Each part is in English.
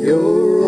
you're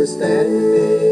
we're standing.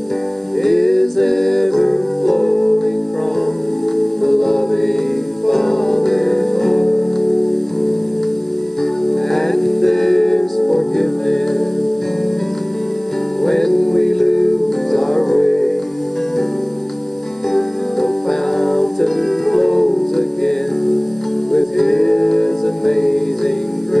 sing.